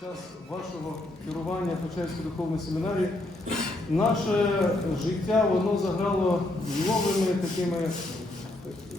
час вашого керування Почаївської духовної семінарії. Наше життя воно заграло новими такими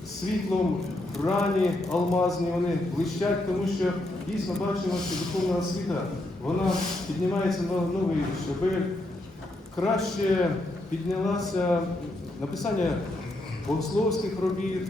світлом, грані алмазні, вони блищать, тому що дійсно бачимо, що духовна освіта вона піднімається на новий щабель, краще піднялася написання богословських робіт,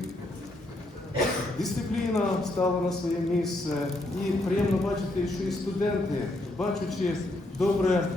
Дисципліна стала на своє місце, і приємно бачити, що і студенти, бачачи добре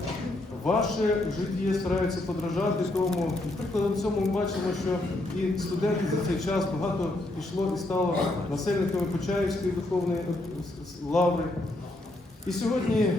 ваше життя, стараються подражати тому. І Прикладом цьому ми бачимо, що і студенти за цей час багато пішло і стало насельниками Почаївської духовної е, лаври. І сьогодні,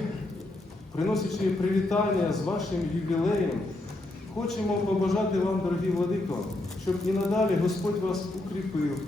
приносячи привітання з вашим ювілеєм, хочемо побажати вам, дорогі владико, щоб і надалі Господь вас укріпив,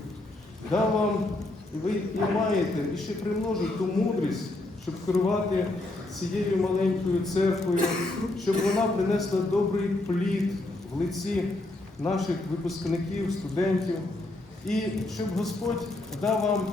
дав вам, і ви і маєте, і ще примножить ту мудрість, щоб керувати цією маленькою церквою, щоб вона принесла добрий плід в лиці наших випускників, студентів, і щоб Господь дав вам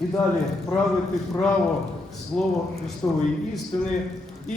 і далі правити право Слово Христової істини і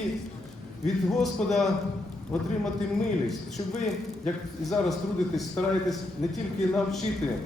від Господа отримати милість, щоб ви, як і зараз трудитесь, стараєтесь не тільки навчити,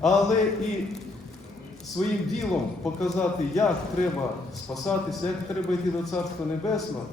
але і своїм ділом показати, як треба спасатися, як треба йти до Царства Небесного.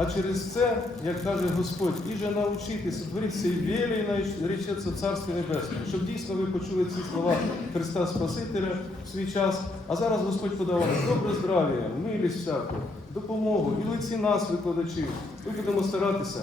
А через це, як каже Господь, і же навчитися, твориться і вірі, і наречеться Царство Небесне, щоб дійсно ви почули ці слова Христа Спасителя в свій час. А зараз Господь подав вам добре здрав'я, милість всяку, допомогу і лиці нас, викладачів. Ми будемо старатися.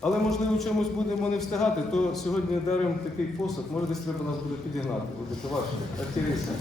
Але можливо в чомусь будемо не встигати, то сьогодні даримо такий посуд, може десь треба нас буде підігнати, буде ваше активіста.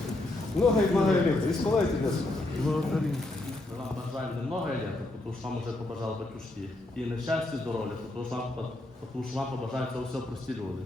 Много і благо літ. І сховайте десь. Вам бажаем немного лет, потому что вам уже побажали батюшки. И на счастье, здоровья, потому что, вам, потому что вам побажаються все прості люди.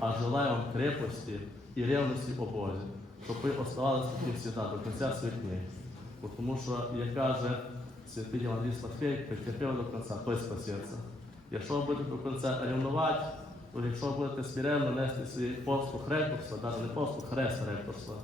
А желаю вам крепості і ревності у Бозі, щоб ви оставалися таким всегда до кінця своїх днів. Тому що, як каже святий Євангеліст Матфей, притерпів до кінця, той спасеться. Якщо ви будете до кінця ревнувати, то якщо ви будете смиренно нести свій послуг ректорства, навіть не послуг, хрест ректорства,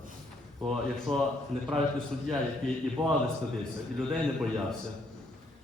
то якщо неправильний суддя, який і Бога не стидився, і людей не боявся,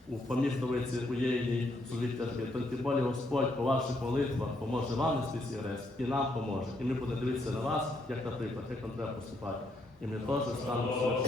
у поміждовиці у єдиній тяжбі, то тим більше Господь по ваших молитвах поможе вам нести цей рест, і нам поможе. І ми будемо дивитися на вас, як наприклад, як вам треба поступати. І ми теж станемо.